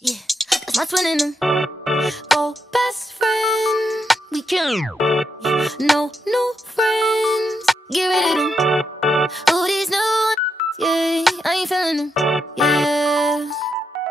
Yeah, that's my twin in them. Oh, best friend, we kill 'em. Yeah, no new friends, get rid of them. Who these new ones? Yeah, I ain't feeling them.